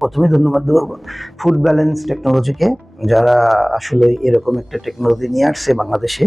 প্রথমে ধন্যবাদ দেবো ফুড ব্যালেন্স টেকনোলজিকে যারা আসলে এরকম একটা টেকনোলজি নিয়ে আসছে বাংলাদেশে।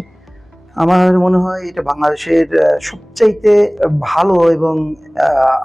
আমার মনে হয় এটা বাংলাদেশের সবচাইতে ভালো এবং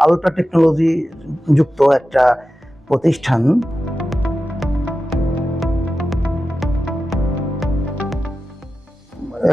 আলট্রা টেকনোলজি যুক্ত একটা প্রতিষ্ঠান।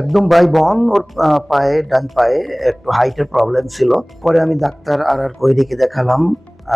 একদম বাই বন, ওর পায়ে, ডান পায়ে একটু হাইটের প্রবলেম ছিল। পরে আমি ডাক্তার আর আর কৈরিকে দেখালাম।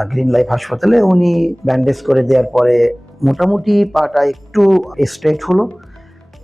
গ্রিন লাইফ হাসপাতালে উনি ব্যান্ডেজ করে দেওয়ার পরে মোটামুটি পাটা একটু স্ট্রেট হলো।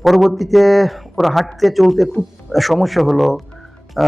পরবর্তীতে ওরা হাঁটতে চলতে খুব সমস্যা হলো।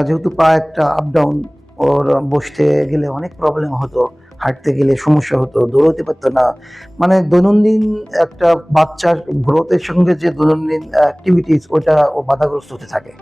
যেহেতু পা একটা আপ ডাউন ওর বসতে গেলে অনেক প্রবলেম হতো, হাঁটতে গেলে সমস্যা হতো, দৌড়তে পারতো না। মানে দৈনন্দিন একটা বাচ্চার গ্রোথের সঙ্গে যে দৈনন্দিন অ্যাক্টিভিটিস ওটা ও বাধাগ্রস্ত হতে থাকে।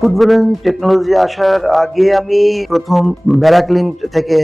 ফুটবলের টেকনোলজি আসার আগে আমি প্রথম ব্যারাকলিন থেকে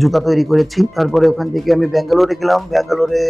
জুতা তৈরি করেছি। তারপরে ওখান থেকে আমি ব্যাঙ্গালোরে গেলাম। ব্যাঙ্গালোরে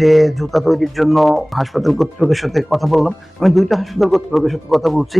যে জুতা তৈরির জন্য হাসপাতাল কর্তৃপক্ষের সাথে কথা বললাম। আমি দুইটা হাসপাতাল কর্তৃপক্ষের সাথে কথা বলছি।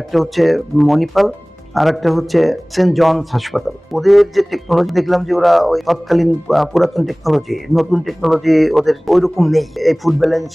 একটা হচ্ছে মণিপাল আর একটা হচ্ছে সেন্ট জনস হাসপাতাল। ওদের যে টেকনোলজি দেখলাম যে ওরা ওই তৎকালীন পুরাতন টেকনোলজি নতুন টেকনোলজি ওদের ওই রকম নেই। এই ফুড ব্যালেন্স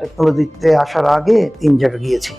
টেকনোলজিতে আসার আগে তিন জায়গা গিয়েছি।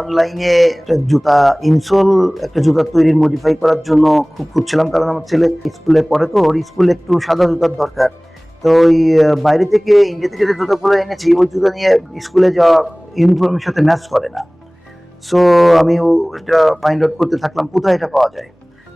অনলাইনে একটা জুতা ইনসোল একটা জুতা তৈরির মডিফাই করার জন্য খুব খুঁজছিলাম, কারণ আমার ছেলে স্কুলে পড়ে তো, ওর স্কুলে একটু সাদা জুতার দরকার। তো ওই বাইরে থেকে ইন্ডিয়া থেকে যে জুতাগুলো এনেছি, ওই জুতা নিয়ে স্কুলে যাওয়া ইউনিফর্মের সাথে ম্যাচ করে না। সো আমি এটা ফাইন্ড আউট করতে থাকলাম, কোথায় এটা পাওয়া যায়?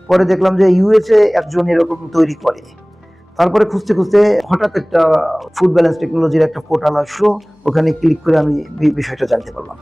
পরে দেখলাম যে ইউএসএ একজন এরকম তৈরি করে। তারপরে খুঁজতে খুঁজতে হঠাৎ একটা ফুড ব্যালেন্স টেকনোলজির একটা পোর্টাল আসলো, ওখানে ক্লিক করে আমি বিষয়টা জানতে পারলাম।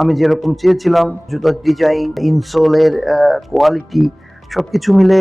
আমি যেরকম চেয়েছিলাম, জুতার ডিজাইন ইনসোলের কোয়ালিটি সবকিছু মিলে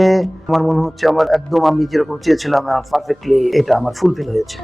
আমার মনে হচ্ছে আমার একদম আমি যেরকম চেয়েছিলাম পারফেক্টলি এটা আমার ফুলফিল হয়েছে।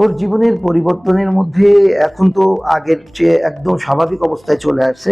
ওর জীবনের পরিবর্তনের মধ্যে এখন তো আগের চেয়ে একদম স্বাভাবিক অবস্থায় চলে আসছে।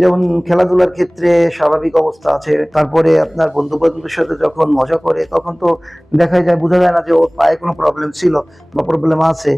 যেমন খেলাধুলার ক্ষেত্রে স্বাভাবিক অবস্থা আছে, তারপরে আপনার বন্ধু বান্ধবের সাথে যখন মজা করে, তখন তো দেখা যায়, বোঝা যায় না যে ওর পায়ে কোনো প্রবলেম ছিল বা প্রবলেম আছে।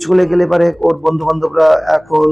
স্কুলে গেলে পারে ওর বন্ধু বান্ধবরা এখন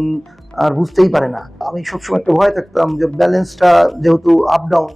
আর বুঝতেই পারে না। আমি সবসময় একটা ভয় থাকতাম যে ব্যালেন্সটা যেহেতু আপ ডাউন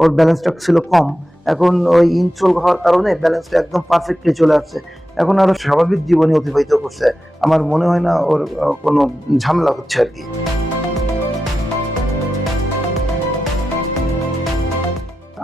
ওর ব্যালেন্সটা ছিল কম। এখন ওই ইনসোল হওয়ার কারণে ব্যালেন্সটা একদম পারফেক্টলি চলে আসছে। এখন আরও স্বাভাবিক জীবনে অতিবাহিত করছে। আমার মনে হয় না ওর কোনো ঝামেলা হচ্ছে আর কি।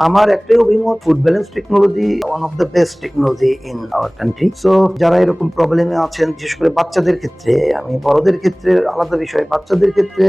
আমার একটাই অভিমত food balance technology one of the best technology in our country so যারা এরকম প্রবলেমে আছেন, বিশেষ করে বাচ্চাদের ক্ষেত্রে, আমি বড়দের ক্ষেত্রে আলাদা বিষয়, বাচ্চাদের ক্ষেত্রে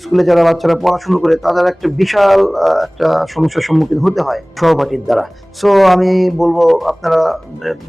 স্কুলে যারা বাচ্চারা পড়াশোনা করে, তাদের একটা বিশাল একটা সমস্যার সম্মুখীন হতে হয় সহপাঠীর দ্বারা। সো আমি বলব, আপনারা,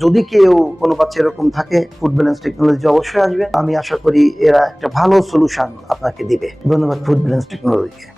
যদি কেউ কোনো বাচ্চা এরকম থাকে ফুড ব্যালেন্স টেকনোলজি অবশ্যই আসবে। আমি আশা করি এরা একটা ভালো সলিউশন আপনাকে দিবে। ধন্যবাদ ফুড ব্যালেন্স টেকনোলজিকে